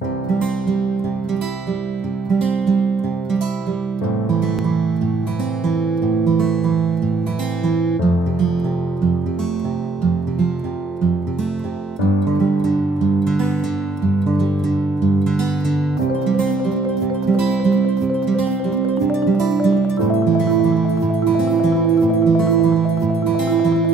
Música